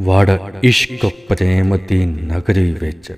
ਵੜ ਇਸ਼ਕ ਪ੍ਰੇਮ ਦੀ ਨਗਰੀ ਵਿੱਚ।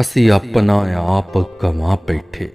ਅਸੀਂ ਆਪਣਾ ਆਪ ਗਵਾ ਬੈਠੇ।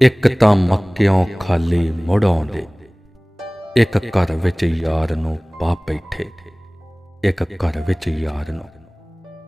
ਇੱਕ ਤਾਂ ਮੱਕਿਓਂ ਖਾਲੀ ਮੁੜ ਆਉਂਦੇ। ਇੱਕ ਘਰ ਵਿੱਚ ਯਾਰ ਨੂੰ ਪਾ ਬੈਠੇ। ਇੱਕ ਘਰ ਵਿੱਚ ਯਾਰ ਨੂੰ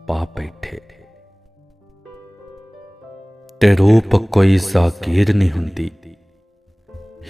ਪਾ ਬੈਠੇ। ਤੇ ਰੂਪ ਕੋਈ ਜ਼ਾਕੀਰ ਨਹੀਂ ਹੁੰਦੀ।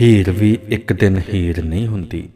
ਹੀਰ ਵੀ ਇੱਕ ਦਿਨ ਹੀਰ ਨਹੀਂ ਹੁੰਦੀ।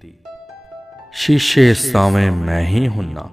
ਸ਼ੀਸ਼ੇ ਸਾਵੇਂ ਮੈਂ ਹੀ ਹੁੰਨਾ,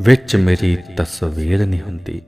ਵਿੱਚ ਮੇਰੀ ਤਸਵੀਰ ਨਹੀਂ ਹੁੰਦੀ।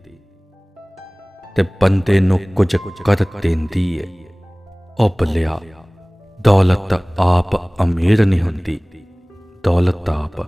ਤੇ ਬੰਦੇ ਨੂੰ ਕੁਝ ਕਰ ਦਿੰਦੀ ਏ ਉਹ ਬਲਿਆ ਦੌਲਤ ਆਪ ਅਮੀਰ ਨਹੀਂ ਹੁੰਦੀ, ਦੌਲਤ ਆਪ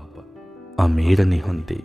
ਅਮੀਰ ਨਹੀਂ ਹੁੰਦੀ।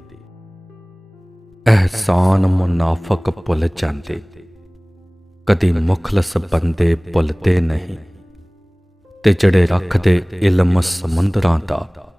ਅਹਿਸਾਨ ਮੁਨਾਫਕ ਭੁੱਲ ਜਾਂਦੇ, ਕਦੀ ਮੁਖਲਸ ਬੰਦੇ ਭੁੱਲਦੇ ਨਹੀਂ। ਤੇ ਜਿਹੜੇ ਰੱਖਦੇ ਇਲਮ ਸਮੁੰਦਰਾਂ ਦਾ,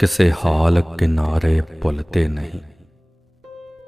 ਕਿਸੇ ਹਾਲ ਕਿਨਾਰੇ ਭੁੱਲਦੇ ਨਹੀਂ।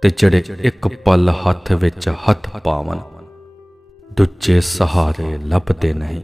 ਤੇ ਜਿਹੜੇ ਇੱਕ ਪਲ ਹੱਥ ਵਿੱਚ ਹੱਥ ਪਾਵਨ, ਦੂਜੇ ਸਹਾਰੇ ਲੱਭਦੇ ਨਹੀਂ।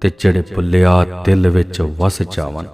ਤੇ ਜਿਹੜੇ ਭੁੱਲਿਆ ਦਿਲ ਵਿੱਚ ਵਸ ਜਾਵਨ,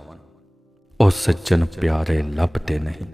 ਉਹ ਸੱਜਣ ਪਿਆਰੇ ਲੱਭਦੇ ਨਹੀਂ।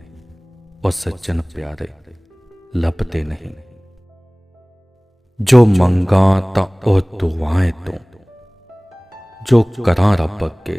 ਉਹ ਸੱਜਣ ਪਿਆਰੇ ਲੱਭਦੇ ਨਹੀਂ। ਜੋ ਮੰਗਾਂ ਤਾਂ ਉਹ ਦੁਆਏ ਤੋਂ ਜੋ ਕਰਾਂ ਰੱਬ ਅੱਗੇ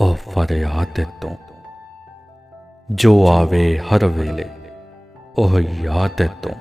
ਉਹ ਫਰਿਆਦ ਤੋਂ ਜੋ ਆਵੇ ਹਰ ਵੇਲੇ ਉਹ ਯਾਦ ਤੋਂ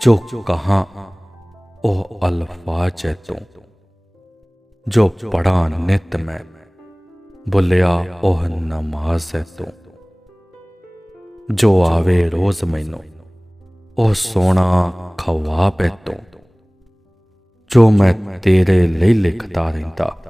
ਜੋ ਕਹਾਂ ਉਹ ਅਲਫਾਜ਼ ਤੋਂ ਜੋ ਪੜਾ ਨਿਤ ਮੈਂ ਬੁੱਲਿਆ ਉਹ ਨਮਾਜ਼ ਤੋਂ ਜੋ ਆਵੇ ਰੋਜ਼ ਮੈਨੂੰ ਉਹ ਸੋਨਾ ਖਵਾਬੇ ਤੋਂ ਜੋ ਮੈਂ ਤੇਰੇ ਲਈ ਲਿਖਦਾ ਰਹਿੰਦਾ,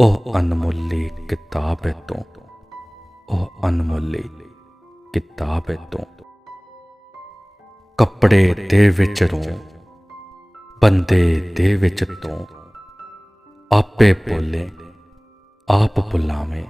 ਉਹ ਅਨਮੁੱਲੀ ਕਿਤਾਬ ਹੈ ਤੋਂ, ਉਹ ਅਨਮੁੱਲੀ ਕਿਤਾਬ ਹੈ ਤੋਂ। ਕੱਪੜੇ ਦੇ ਵਿੱਚ ਰੋ, ਬੰਦੇ ਦੇ ਵਿੱਚ ਤੂੰ ਆਪੇ ਬੋਲੇ, ਆਪ ਬੁਲਾਵੇਂ,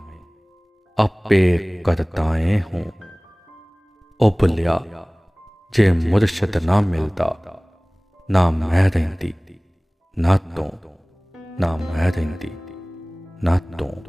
ਆਪੇ ਕਰਤਾਏ ਹੂੰ। ਉਹ ਭੁੱਲਿਆ ਜੇ ਮੁਰਸ਼ਦ ਨਾ ਮਿਲਦਾ, ਨਾ ਮੈਂ ਰਹਿੰਦੀ। ਨਾ ਤੂੰ ਨਾ ਮੈਂ ਰਹਿੰਦੀ ਨਾ ਤੂੰ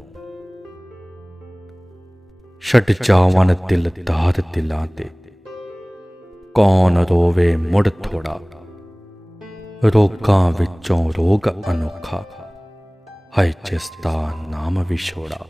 ਛੱਡ ਜਾਵਨ ਦਿਲ ਦਾਦ ਦਿਲਾਂ ਤੇ, ਕੌਣ ਰੋਵੇ ਮੁੜ ਥੋੜਾ। ਰੋਗਾਂ ਵਿੱਚੋਂ ਰੋਗ ਅਨੋਖਾ, ਹਾਏ ਜਿਸ ਦਾ ਨਾਮ ਵਿਛੋੜਾ,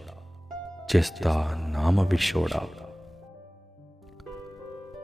ਜਿਸ ਦਾ ਨਾਮ ਵਿਛੋੜਾ।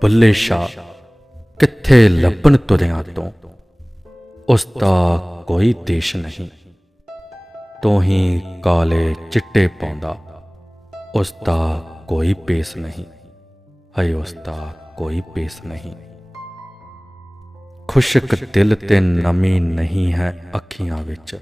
ਬੁੱਲੇ ਸ਼ਾ ਕਿੱਥੇ ਲੱਭਣ ਤੁਰਿਆਂ ਤੋਂ? ਉਸ ਦਾ ਕੋਈ ਦੇਸ਼ ਨਹੀਂ। ਤੂੰ ਹੀ ਕਾਲੇ ਚਿੱਟੇ ਪਾਉਂਦਾ, ਉਸ ਦਾ ਕੋਈ ਪੇਸ ਨਹੀਂ। ਹੈ ਉਸ ਦਾ ਕੋਈ ਪੇਸ ਨਹੀਂ। ਖੁਸ਼ਕ ਦਿਲ ਤੇ ਨਮੀ ਨਹੀਂ ਹੈ ਅੱਖੀਆਂ ਵਿੱਚ।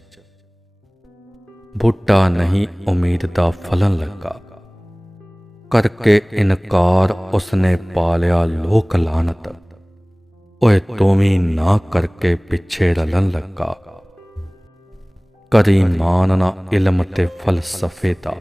ਬੂਟਾ ਨਹੀਂ ਉਮੀਦ ਦਾ ਫਲਨ ਲੱਗਾ। ਕਰਕੇ ਇਨਕਾਰ ਉਸਨੇ ਪਾਲਿਆ ਲੋਕ ਲਾਨਤ ਓਏ ਤੂੰ ਵੀ ਨਾ ਕਰਕੇ ਪਿੱਛੇ ਰਲਣ ਲੱਗਾ। ਕਰੀ ਮਾਨ ਨਾ ਇਲਮ ਤੇ ਫਲਸਫੇ ਦਾ।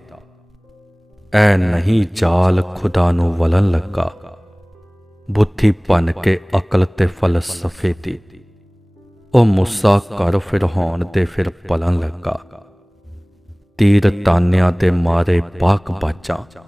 ਐ ਨਹੀਂ ਜਾਲ ਖੁਦਾ ਨੂੰ ਵਲਣ ਲੱਗਾ। ਬੁੱਧੀ ਭਨ ਕੇ ਅਕਲ ਤੇ ਫਲਸਫੇ ਦੀ। ਉਹ ਮੁਸਾ ਕਰ ਫਿਰ ਤੇ ਫਿਰ ਪਲਣ ਲੱਗਾ। ਤੀਰ ਤਾਨਿਆਂ ਤੇ ਮਾਰੇ ਪਾਕ ਬਾਜਾਂ।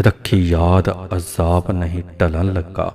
ਰੱਖੀ ਯਾਦ ਅਜ਼ਾਬ ਨਹੀਂ ਟਲਣ ਲੱਗਾ।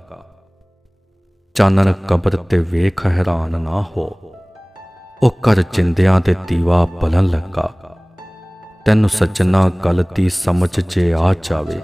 ਚਾਨਣ ਕਬਰ ਤੇ ਵੇਖ ਹੈਰਾਨ ਨਾ ਹੋ। ਉਹ ਕਰ ਜਿੰਦਿਆਂ ਦੇ ਦੀਵਾ ਬਲਣ ਲੱਗਾ। ਤੈਨੂੰ ਸੱਜਣਾ ਗੱਲ ਸਮਝ ਜੇ ਆ ਜਾਵੇ।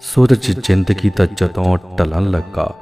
ਸੂਰਜ ਜ਼ਿੰਦਗੀ ਦਾ ਜਦੋਂ ਢਲਣ ਲੱਗਾ,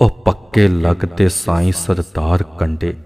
ਉਹ ਪੱਕੇ ਲੱਗਦੇ ਸਾਈਂ ਸਰਦਾਰ ਕੰਡੇ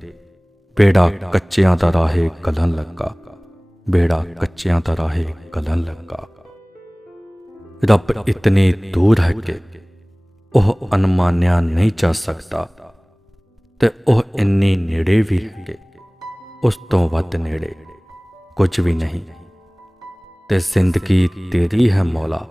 ਬੇੜਾ ਕੱਚਿਆਂ ਦਾ ਰਾਹੇ ਗਲਣ ਲੱਗਾ। ਬੇੜਾ ਕੱਚਿਆਂ ਦਾ ਰਾਹੇ ਗਲਣ ਲੱਗਾ। ਰੱਬ ਇਤਨੀ ਦੂਰ ਹੈ ਕਿ ਉਹ ਅਨਮਾਨਿਆ ਨਹੀਂ ਜਾ ਸਕਦਾ ਤੇ ਉਹ ਇੰਨੀ ਨੇੜੇ ਵੀ ਹੈ ਉਸ ਤੋਂ ਵੱਧ ਨੇੜੇ ਕੁਝ ਵੀ ਨਹੀਂ। ਤੇ ਜ਼ਿੰਦਗੀ ਤੇਰੀ ਹੈ ਮੌਲਾ।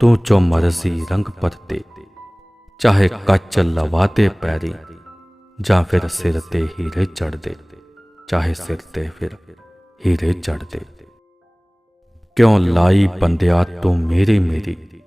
ਤੂੰ ਜੋ ਮਰਜ਼ੀ ਰੰਗ ਪਰਤੇ, ਚਾਹੇ ਕੱਚ ਲਵਾਤੇ ਪੈਰੀ, ਜਾਂ ਫਿਰ ਸਿਰ ਤੇ ਹੀਰੇ ਚੜਦੇ ਚਾਹੇ ਸਿਰ ਤੇ ਫਿਰ ਹੀਰੇ ਚੜਦੇ ਕਿਉਂ ਲਾਈ ਬੰਦਿਆ ਤੂੰ ਮੇਰੀ ਮੇਰੀ?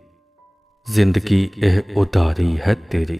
ਜ਼ਿੰਦਗੀ ਇਹ ਉਧਾਰੀ ਹੈ ਤੇਰੀ।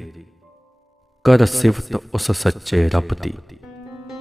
ਕਰ ਸਿਫਤ ਉਸ ਸੱਚੇ ਰੱਬ ਦੀ,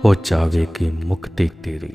ਹੋ ਜਾਵੇਗੀ ਮੁਕਤੀ ਤੇਰੀ।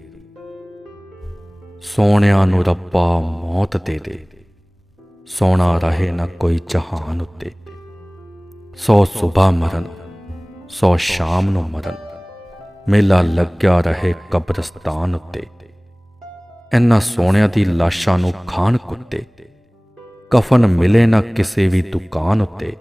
ਸੋਹਣਿਆਂ ਨੂੰ ਰੱਬਾ ਮੌਤ ਦੇ ਦੇ ਸੋਣਾ ਰਹੇ ਨਾ ਕੋਈ ਜਹਾਨ ਉੱਤੇ। ਸੋ ਸੁਬਾ ਮਰਨ, ਸੋ ਸ਼ਾਮ ਨੂੰ ਮਰਨ, ਮੇਲਾ ਲੱਗਿਆ ਰਹੇ ਕਬਰਸਤਾਨ ਉੱਤੇ। ਇੰਨਾ ਸੋਹਣਿਆਂ ਦੀ ਲਾਸ਼ਾਂ ਨੂੰ ਖਾਣ ਕੁੱਤੇ ਕਫਨ ਮਿਲੇ ਨਾ ਕਿਸੇ ਵੀ ਦੁਕਾਨ ਉੱਤੇ,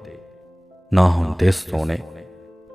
ਨਾ ਹੁੰਦੇ ਸੋਹਣੇ,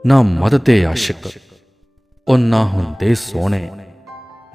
ਨਾ ਮਰਦੇ ਆਸ਼ਿਕ। ਉਹ ਨਾ ਹੁੰਦੇ ਸੋਹਣੇ,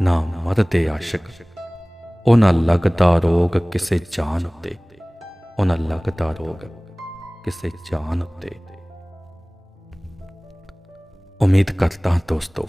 ਨਾ ਮਦਦੇ ਆਸ਼ਿਕ। ਉਹ ਨਾ ਲੱਗਦਾ ਰੋਗ ਕਿਸੇ ਜਾਨ ਉੱਤੇ, ਉਹ ਨਾ ਲੱਗਦਾ ਰੋਗ ਕਿਸੇ ਜਾਨ ਉੱਤੇ। ਉਮੀਦ ਕਰਦਾ ਹਾਂ ਦੋਸਤੋ,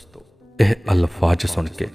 ਇਹ ਅਲਫਾਜ਼ ਸੁਣ ਕੇ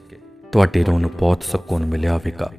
ਤੁਹਾਡੇ ਰੂਹ ਨੂੰ ਬਹੁਤ ਸਕੂਨ ਮਿਲਿਆ ਹੋਵੇਗਾ।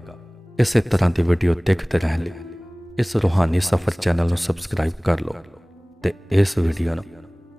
ਇਸੇ ਤਰ੍ਹਾਂ ਦੀ ਵੀਡੀਓ ਦੇਖਦੇ ਰਹਿਣ ਲਈ ਇਸ ਰੂਹਾਨੀ ਸਫ਼ਰ ਚੈਨਲ ਨੂੰ ਸਬਸਕ੍ਰਾਈਬ ਕਰ ਲਓ ਤੇ ਇਸ ਵੀਡੀਓ ਨੂੰ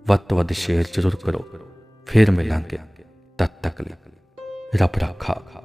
ਵੱਧ ਤੋਂ ਵੱਧ ਸ਼ੇਅਰ ਜ਼ਰੂਰ ਕਰੋ। ਫਿਰ ਮਿਲਾਂਗੇ ਤਦ ਤੱਕ ਲਈ। ਰੱਬ ਰਾਖਾ।